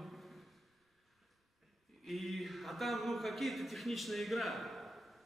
И, а там, ну, это техничная игра.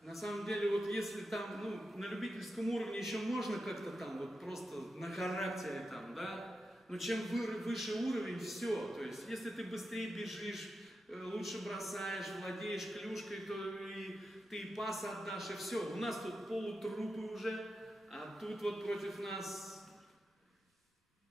На самом деле, вот если там, ну, на любительском уровне еще можно как-то там, вот просто на характере там, да, но чем вы, выше уровень, все. То есть, если ты быстрее бежишь, э, лучше бросаешь, владеешь клюшкой, то и ты и пас отдашь, и все. У нас тут полутрупы уже, а тут вот против нас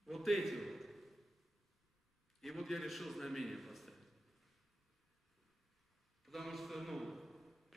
вот эти вот. И вот я решил знамение поставить. Потому что, ну,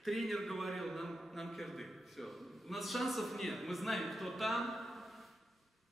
Тренер говорил, нам, нам кирдык, все. У нас шансов нет, мы знаем, кто там,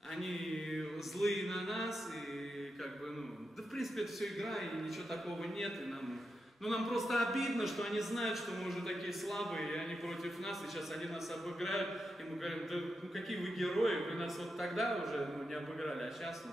они злые на нас, и как бы, ну, да в принципе это все игра, и ничего такого нет, и нам, ну нам просто обидно, что они знают, что мы уже такие слабые, и они против нас, и сейчас они нас обыграют, и мы говорим, да ну какие вы герои, вы нас вот тогда уже ну, не обыграли, а сейчас, ну.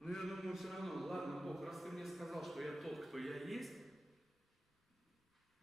Ну я думаю, все равно, ладно, Бог, раз ты мне сказал, что я тот, кто я есть,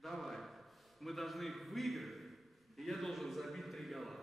Давай. Мы должны их выиграть, и я должен забить три гола.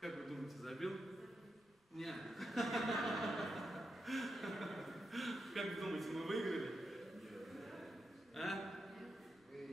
Как вы думаете, забил? Нет. Как вы думаете, мы выиграли? А?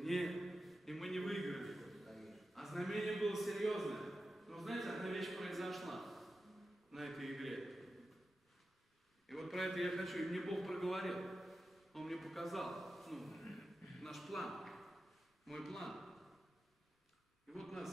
Нет. И мы не выиграли. А знамение было серьезное. Но знаете, одна вещь произошла на этой игре. И вот про это я хочу. И мне Бог проговорил. Он мне показал. Ну, наш план, мой план. И вот нас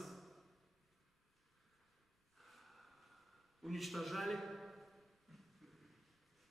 уничтожали.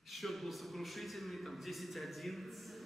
Счет был сокрушительный, там 10-1.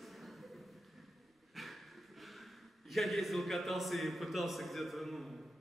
Я ездил, катался и пытался где-то, ну,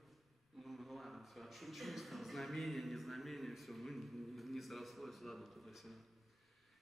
ну ладно, все, отшучусь, там, знамение, не знамение, все, ну, не, не срослось, ладно, туда-сюда.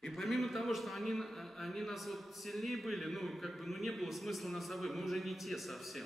И помимо того, что они, они нас вот сильнее были, ну, как бы, ну, не было смысла нас обоих, мы уже не те совсем.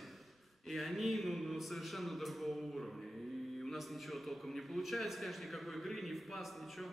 И они, ну, ну, совершенно другого уровня. И у нас ничего толком не получается, конечно, никакой игры, ни в пас, ничего.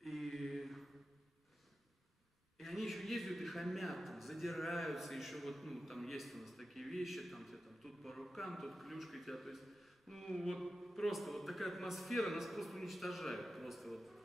И, и они еще ездят и хамят, там, задираются, еще вот, ну, там есть у нас такие вещи, там, тебе там тут по рукам, тут клюшкой тебя, то есть, ну, вот просто вот такая атмосфера нас просто уничтожает, просто вот.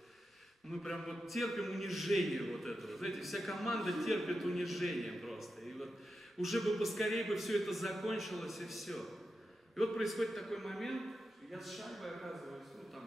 Мы прям вот терпим унижение вот этого, знаете, вся команда терпит унижение просто, и вот уже бы поскорее бы все это закончилось и все. И вот происходит такой момент, я с шайбой оказываюсь, ну, там,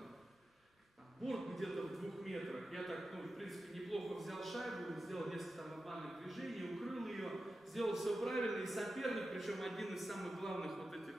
борт где-то в двух метрах, я так, ну, в принципе, неплохо взял шайбу, сделал несколько там обманных движений, укрыл ее, сделал все правильно, и соперник, причем один из самых главных вот этих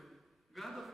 гадов,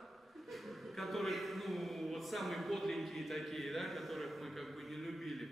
которые, ну, вот самые подленькие такие, да, которых мы как бы не любили,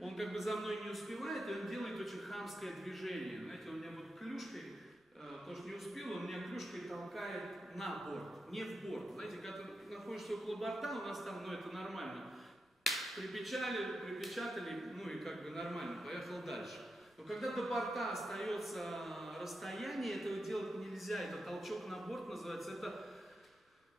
он как бы за мной не успевает, и он делает очень хамское движение. Знаете, он меня вот клюшкой, э, тоже не успел, он меня клюшкой толкает на борт, не в борт. Знаете, когда ты находишься около борта, у нас там, ну, это нормально. Припечали, припечатали, ну и как бы нормально, поехал дальше. Но когда до борта остается расстояние, этого делать нельзя. Это толчок на борт называется. Это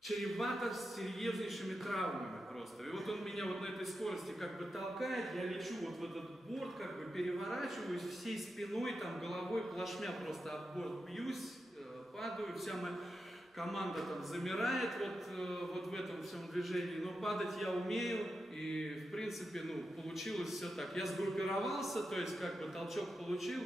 чревато серьезнейшими травмами просто. И вот он меня вот на этой скорости как бы толкает, я лечу вот в этот борт, как бы переворачиваюсь всей спиной, там головой плашмя просто об борт бьюсь, э, падаю, вся моя команда там замирает вот, э, вот в этом всем движении, но падать я умею, и в принципе, ну, получилось все так. Я сгруппировался, то есть как бы толчок получил,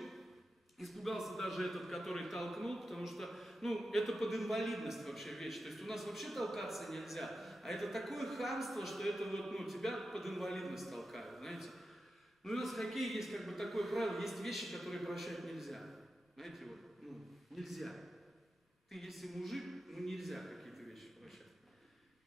испугался даже этот, который толкнул, потому что, ну, это под инвалидность вообще вещь, то есть у нас вообще толкаться нельзя, а это такое хамство, что это вот, ну, тебя под инвалидность толкают, знаете. Ну, у нас в хоккее есть как бы такое правило, есть вещи, которые прощать нельзя, знаете, вот, ну, нельзя. Ты, если мужик, ну нельзя какие-то вещи прощать.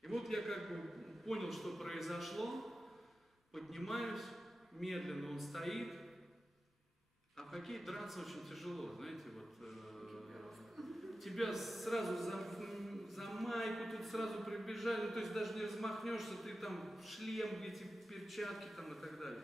И вот я как бы понял, что произошло, поднимаюсь, медленно он стоит, а в хоккей драться очень тяжело, знаете, вот э, тебя сразу за, за майку тут сразу прибежали, то есть даже не размахнешься, ты там шлем, эти перчатки там и так далее.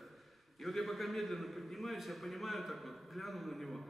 И вот я пока медленно поднимаюсь, я понимаю так вот, глянул на него,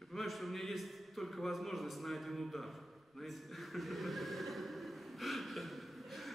я понимаю, что у меня есть только возможность на один удар. Знаете?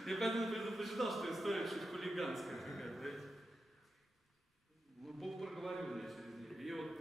Я поэтому предупреждал, что история чуть хулиганская какая-то, знаете. Ну, Бог проговорил мне через нее. И я вот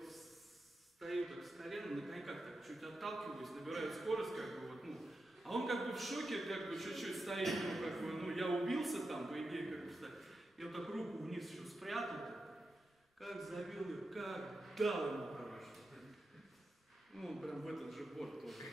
стою так с колена, на коньках так чуть отталкиваюсь, набираю скорость, как бы вот, ну. А он как бы в шоке, как бы чуть-чуть стоит, ну, как бы, ну, я убился там, по идее, как бы, стоит. Я вот так руку вниз еще спрятал, как завел ее, как дал ему, короче. Ну, он прям в этот же борт только.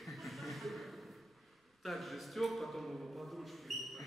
Так же стек, потом его под ручкой.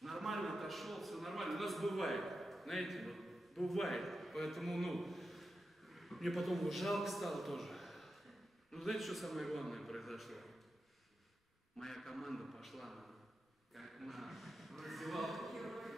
Нормально отошел, все нормально. У нас бывает, знаете, вот, бывает. Поэтому, ну, мне потом жалко стало тоже. Ну, знаете, что самое главное произошло? Моя команда пошла как на раздевалку.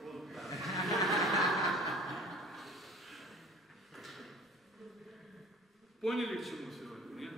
Вот так. Поняли, к чему сегодня, нет?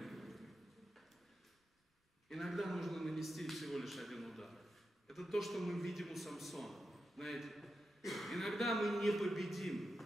Иногда нужно нанести всего лишь один удар. Это то, что мы видим у Самсона. Знаете, иногда мы не победим.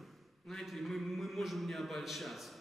Знаете, мы, мы можем не обольщаться.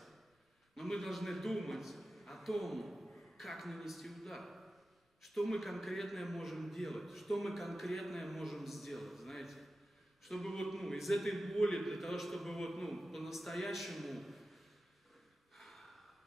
Но мы должны думать о том, как нанести удар. Что мы конкретное можем делать, что мы конкретное можем сделать, знаете. Чтобы вот, ну, из этой боли, для того, чтобы вот, ну, по-настоящему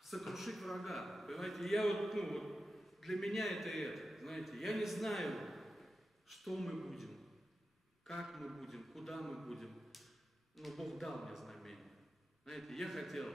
сокрушить врага. Понимаете, я вот, ну, вот, для меня это это, знаете, я не знаю, что мы будем, как мы будем, куда мы будем, но Бог дал мне знамение. Знаете, я хотел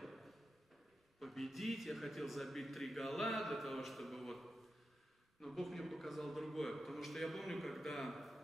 победить, я хотел забить три гола для того, чтобы вот, но Бог мне показал другое, потому что я помню, когда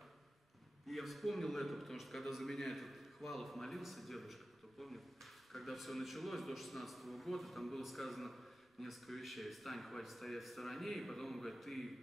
я вспомнил это, потому что когда за меня этот Хвалов молился, дедушка, кто помнит, когда все началось, до 16 года, там было сказано несколько вещей. Стань, хватит стоять в стороне, и потом он говорит, ты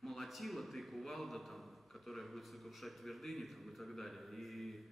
молотила, ты кувалда, там, которая будет сокрушать твердыни там, и так далее. И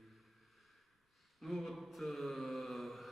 ну вот э,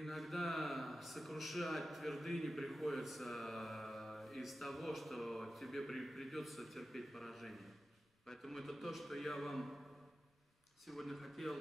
иногда сокрушать твердыни приходится из того, что тебе при, придется терпеть поражение. Поэтому это то, что я вам сегодня хотел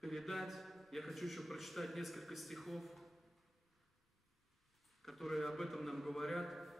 передать. Я хочу еще прочитать несколько стихов, которые об этом нам говорят.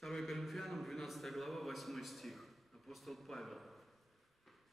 2 Коринфянам, 12 глава, 8 стих. Апостол Павел.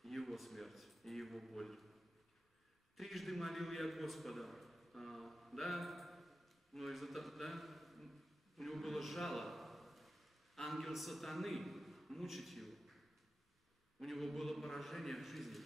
Его смерть и его боль. Трижды молил я Господа, а, да, но из-за того, да, у него было жало, ангел сатаны мучить его. У него было поражение в жизни.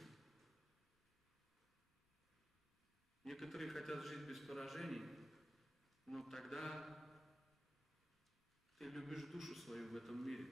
Некоторые хотят жить без поражений, но тогда ты любишь душу свою в этом мире.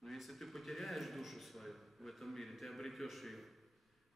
Но если ты потеряешь душу свою в этом мире, ты обретешь ее.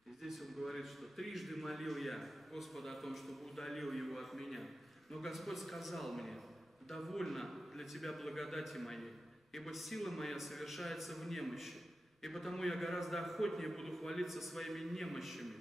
И здесь он говорит, что трижды молил я Господа о том, чтобы удалил его от меня. Но Господь сказал мне, довольно для тебя благодати моей, ибо сила моя совершается в немощи, и потому я гораздо охотнее буду хвалиться своими немощами,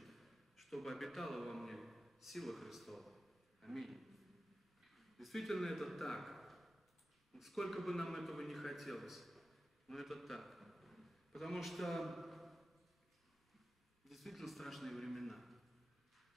чтобы обитала во мне сила Христова. Аминь. Действительно это так. Сколько бы нам этого не хотелось, но это так. Потому что действительно страшные времена.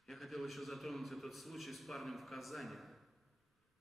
Я хотел еще затронуть этот случай с парнем в Казани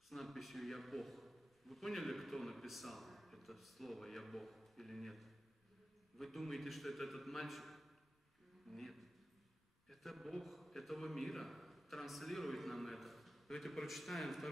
с надписью «Я Бог». Вы поняли, кто написал это слово «Я Бог» или нет? Вы думаете, что это этот мальчик? Нет. Это Бог этого мира транслирует нам это. Давайте прочитаем 2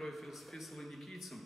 Фессалоникийцам.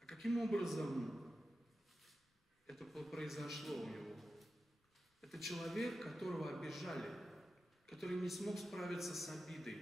А каким образом это произошло у него? Это человек, которого обижали, который не смог справиться с обидой,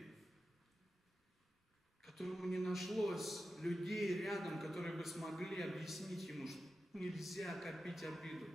которому не нашлось людей рядом, которые бы смогли объяснить ему, что нельзя копить обиду.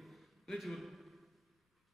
Знаете, вот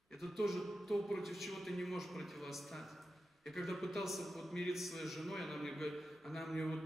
это тоже то, против чего ты не можешь противостать. Я когда пытался вот мириться с своей женой, она мне говорит, она мне вот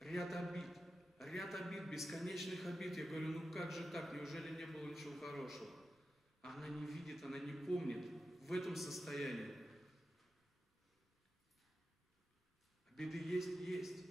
ряд обид, ряд обид, бесконечных обид. Я говорю, ну как же так, неужели не было ничего хорошего? Она не видит, она не помнит в этом состоянии. Обиды есть, есть.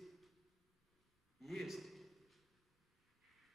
Есть.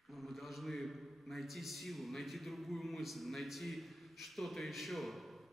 Но мы должны найти силу, найти другую мысль, найти что-то еще.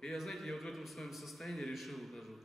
И я, знаете, я вот в этом своем состоянии решил даже,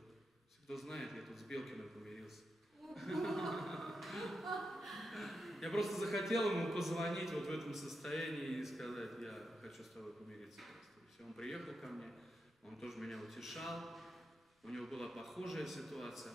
кто знает, я тут с Белкиным помирился. Я просто захотел ему позвонить вот в этом состоянии и сказать, я хочу с тобой помириться просто. Все, он приехал ко мне, он тоже меня утешал, у него была похожая ситуация,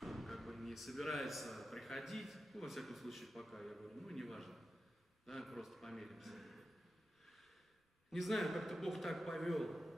он как бы не собирается приходить, ну, во всяком случае, пока, я говорю, ну, неважно, да, просто помиримся. Не знаю, как-то Бог так повел.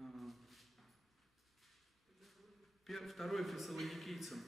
А, второй Фессалоникийцам.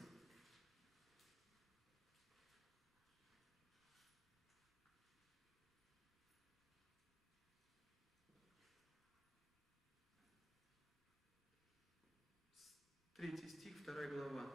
Третий стих, вторая глава.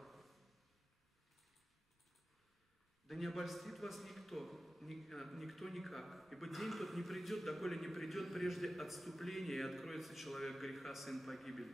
Да не обольстит вас никто, а, никто никак, ибо день тот не придет, доколе не придет прежде отступления, и откроется человек греха, сын погибели,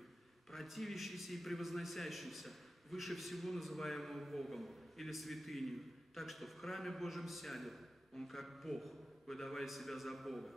противящийся и превозносящийся, выше всего называемого Богом или святынью, так что в храме Божьем сядет он как Бог, выдавая себя за Бога.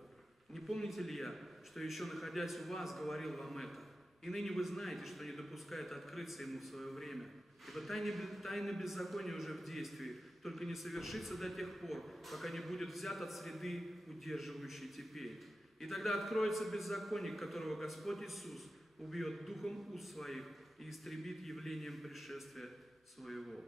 Не помните ли я, что еще находясь у вас, говорил вам это? И ныне вы знаете, что не допускает открыться ему в свое время. Ибо тайна, тайна беззакония уже в действии, только не совершится до тех пор, пока не будет взят от среды, удерживающей теперь. И тогда откроется беззаконник, которого Господь Иисус убьет духом уст своих и истребит явлением пришествия своего.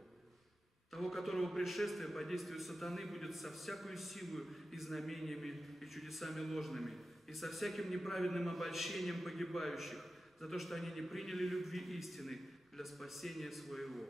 Того, которого пришествие по действию сатаны будет со всякой силой и знамениями и чудесами ложными, и со всяким неправедным обольщением погибающих, за то, что они не приняли любви истины для спасения своего.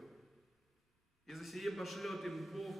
И за сие пошлет им Бог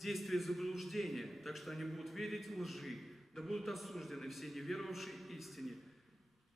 действие заблуждения, так что они будут верить лжи, да будут осуждены все неверовавшие истине,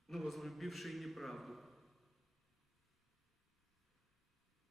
но возлюбившие неправду.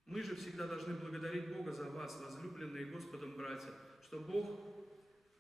Мы же всегда должны благодарить Бога за вас, возлюбленные Господом братья, что Бог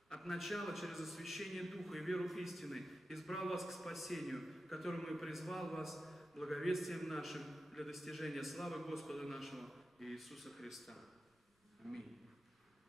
от начала через освящение Духа и веру истины избрал вас к спасению, которому и призвал вас благовестием нашим для достижения славы Господа нашего Иисуса Христа. Аминь.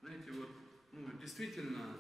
Знаете, вот, ну, действительно,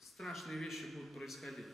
страшные вещи будут происходить.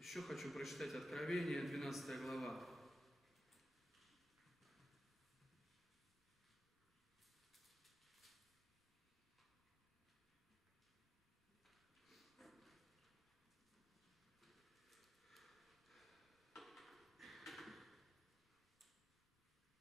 Еще хочу прочитать Откровение, 12 глава.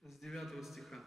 С 9 стиха.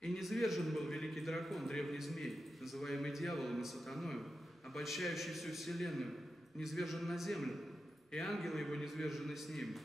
«И низвержен был великий дракон, древний змей, называемый дьяволом и сатаною, обольщающий всю вселенную, низвержен на землю, и ангелы его низвержены с ним.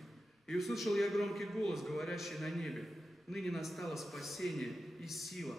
И услышал я громкий голос, говорящий на небе, ныне настало спасение и сила,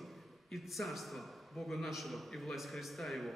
и царство Бога нашего, и власть Христа Его,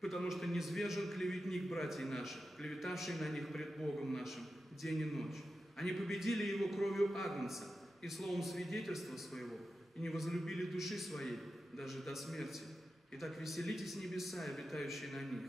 потому что низвержен клеветник братьев наших, клеветавший на них пред Богом нашим день и ночь. Они победили его кровью Агнца и словом свидетельства своего, и не возлюбили души своей даже до смерти. Итак, веселитесь небеса, обитающие на них,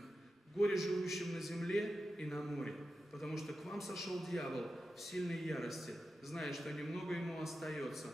горе живущим на земле и на море, потому что к вам сошел дьявол в сильной ярости, зная, что немного ему остается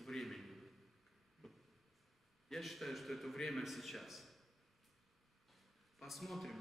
времени. Я считаю, что это время сейчас. Посмотрим.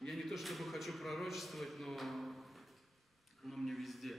Я не то чтобы хочу пророчествовать, но оно мне везде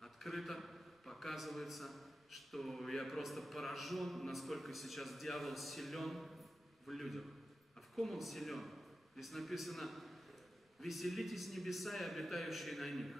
открыто показывается, что я просто поражен, насколько сейчас дьявол силен в людях. А в ком он силен? Здесь написано, веселитесь небеса и обитающие на них.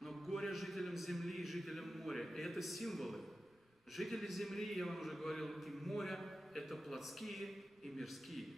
Но горе жителям земли и жителям моря. И это символы. Жители земли, я вам уже говорил, и моря, это плотские и мирские.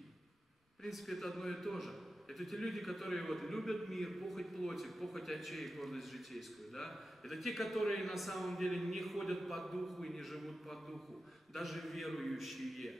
В принципе, это одно и то же. Это те люди, которые вот любят мир, похоть плоти, похоть очей, гордость житейскую. Да? Это те, которые на самом деле не ходят по духу и не живут по духу, даже верующие.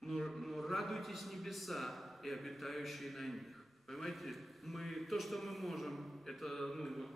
Но, но радуйтесь небеса и обитающие на них. Понимаете, мы, то, что мы можем, это, ну,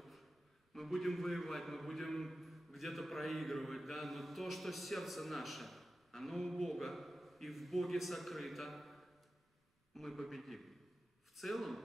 мы будем воевать, мы будем где-то проигрывать, да, но то, что сердце наше, оно у Бога, и в Боге сокрыто, мы победим. В целом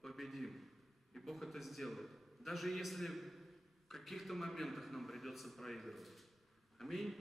победим, и Бог это сделает. Даже если в каких-то моментах нам придется проигрывать. Аминь.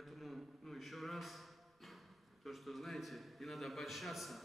Поэтому, ну, еще раз, то, что, знаете, не надо обольщаться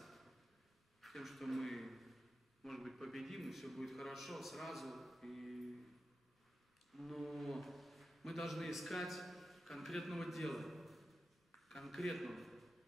тем, что мы, может быть, победим, и все будет хорошо сразу. И... Но мы должны искать конкретного дела, конкретного.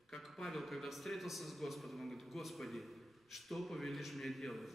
Как Павел, когда встретился с Господом, он говорит, Господи, что повелишь мне делать?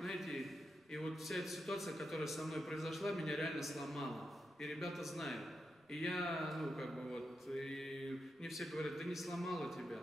Знаете, и вот вся эта ситуация, которая со мной произошла, меня реально сломала. И ребята знают, и я, ну, как бы вот, и мне все говорят, да не сломало тебя.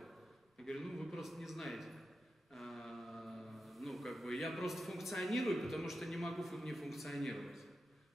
Я говорю, ну, вы просто не знаете. А, ну, как бы, я просто функционирую, потому что не могу не функционировать.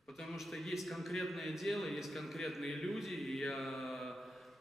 Потому что есть конкретное дело, есть конкретные люди, и я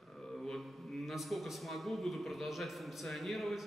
э, вот насколько смогу, буду продолжать функционировать.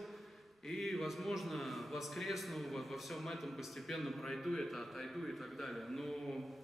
И, возможно, воскресну, вот, во всем этом постепенно пройду это, отойду и так далее. Но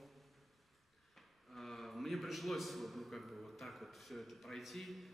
мне пришлось вот, ну, как бы вот так вот все это пройти.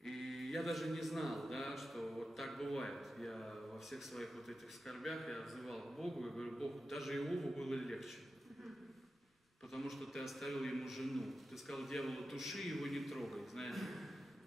И я даже не знал, да, что вот так бывает. Я во всех своих вот этих скорбях я взывал к Богу и говорю, Бог, даже Иову было легче. Потому что ты оставил ему жену. Ты сказал дьяволу, туши его, не трогай, знаешь.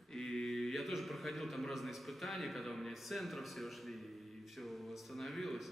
И я тоже проходил там разные испытания, когда у меня из центра все ушли, и все восстановилось.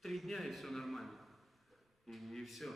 Три дня, и все нормально. И все.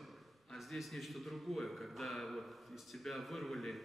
А здесь нечто другое, когда вот из тебя вырвали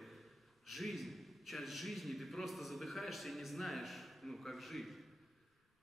жизнь, часть жизни, ты просто задыхаешься и не знаешь, ну, как жить.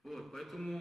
Вот, поэтому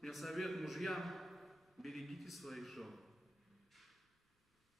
у меня совет мужьям, берегите своих жен.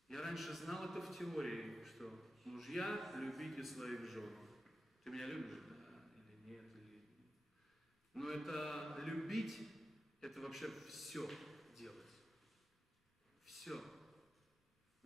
Я раньше знал это в теории, что мужья, любите своих жен. Ты меня любишь, да, или нет, или... Но это любить, это вообще все делать. Все.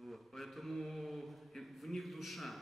Вот, поэтому в них душа,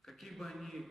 какие бы они,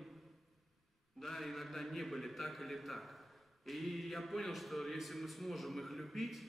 да, иногда не были так или так. И я понял, что если мы сможем их любить,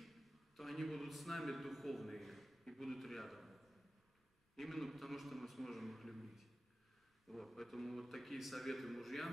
то они будут с нами духовные и будут рядом. Именно потому, что мы сможем их любить. Вот, поэтому вот такие советы мужьям.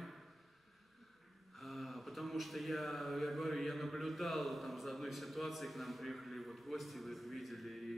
А, потому что я, я говорю, я наблюдал там за одной ситуацией, к нам приехали вот гости, вы их видели, и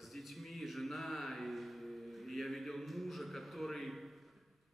с детьми, жена, и, и я видел мужа, который,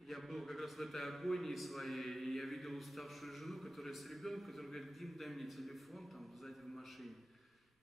я был как раз в этой агонии своей, и я видел уставшую жену, которая с ребенком, которая говорит, Дим, дай мне телефон, там, сзади в машине.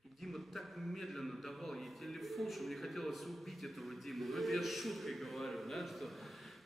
И Дима так медленно давал ей телефон, что мне хотелось убить этого Диму. Но это я шуткой говорю, да, что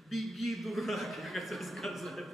беги, дурак, я хотел сказать.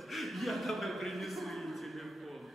Я давай принесу ей телефон.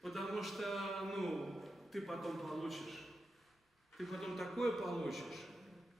Потому что, ну, ты потом получишь. Ты потом такое получишь,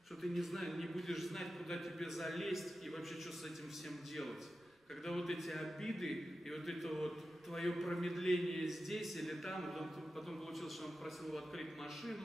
что ты не знаешь, не будешь знать, куда тебе залезть и вообще что с этим всем делать. Когда вот эти обиды и вот это вот твое промедление здесь или там, вот потом получилось, что он просил его открыть машину,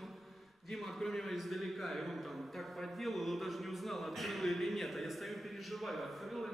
Дима, открой меня издалека, и он там так поделал, и даже не узнал, открыл или нет. А я стою, переживаю, открыл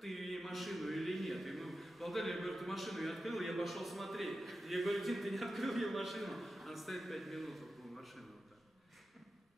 ты машину или нет. И мы болтали, я говорю, ты машину я открыл, я пошел смотреть. И я говорю, Дим, ты не открыл ей машину. Он стоит пять минут около машины вот так.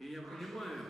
И я понимаю,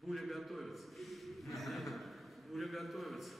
буря готовится. Буря готовится.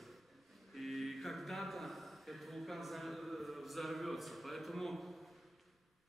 И когда-то этот вулкан э, взорвется. Поэтому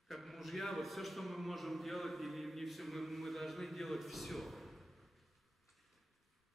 как мужья, вот все, что мы можем делать, или не все, мы, мы должны делать все.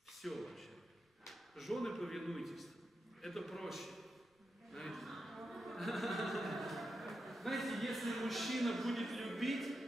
Все вообще. Жены, повинуйтесь. Это проще. Знаете? Знаете, если мужчина будет любить,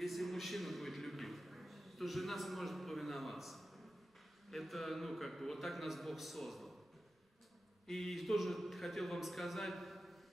если мужчина будет любить, то жена сможет повиноваться. Это, ну, как бы, вот так нас Бог создал. И тоже хотел вам сказать,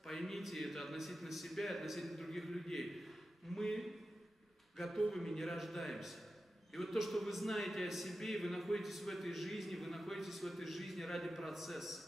Поймите это относительно себя относительно других людей. Мы готовыми не рождаемся. И вот то, что вы знаете о себе, вы находитесь в этой жизни, вы находитесь в этой жизни ради процесса,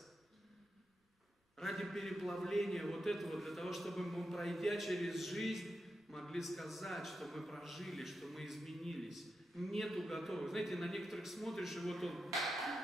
ради переплавления вот этого, для того, чтобы мы, пройдя через жизнь, могли сказать, что мы прожили, что мы изменились. Нету готовых. Знаете, на некоторых смотришь, и вот он,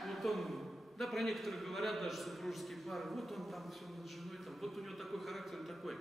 вот он да, про некоторых говорят даже супружеские пары, вот он там все с женой, там, вот у него такой характер, он такой.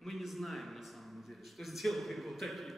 Мы не знаем на самом деле, что сделало его таким.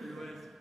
Понимаете?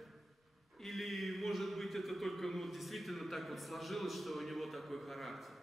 Или, может быть, это только ну, действительно так вот сложилось, что у него такой характер.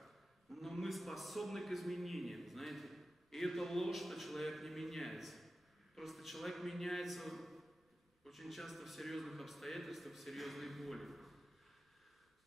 Но мы способны к изменениям, знаете. И это ложь, что человек не меняется. Просто человек меняется очень часто в серьезных обстоятельствах, в серьезной боли.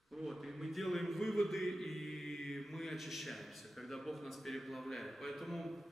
Вот, и мы делаем выводы, и мы очищаемся, когда Бог нас переплавляет. Поэтому,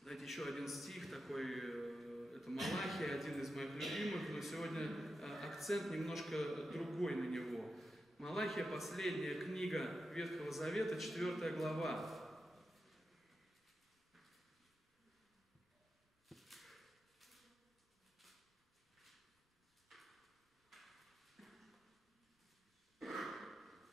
знаете, еще один стих такой, э, это Малахия, один из моих любимых, но сегодня э, акцент немножко другой на него. Малахия, последняя книга Ветхого Завета, 4 глава,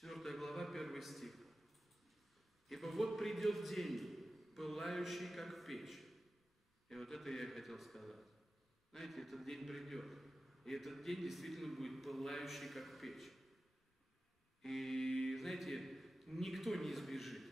Четвертая глава, первый стих. Ибо вот придет день, пылающий, как печь. И вот это я и хотел сказать. Знаете, этот день придет. И этот день действительно будет пылающий, как печь. И, знаете, никто не избежит.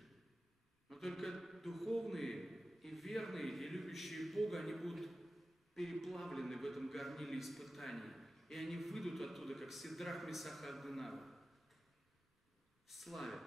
Но только духовные и верные, и любящие Бога, они будут переплавлены в этом горниле испытаний. И они выйдут оттуда, как Сидрах Месаха Абденава славе.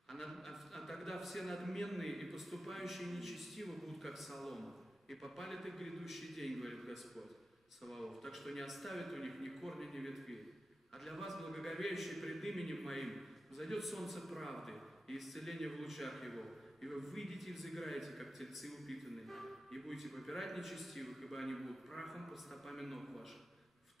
А, над, а, а тогда все надменные и поступающие нечестиво будут как солома. И попали ты в грядущий день, говорит Господь Саваоф, так что не оставит у них ни корня, ни ветвей. А для вас, благоговеющие пред именем моим, взойдет солнце правды и исцеление в лучах его, и вы выйдете и взыграете, как тельцы упитанные, и будете попирать нечестивых, ибо они будут прахом под стопами ног ваших в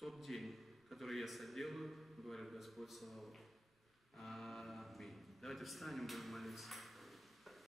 тот день, который я соделаю, говорит Господь Саваоф. Давайте встанем, будем молиться.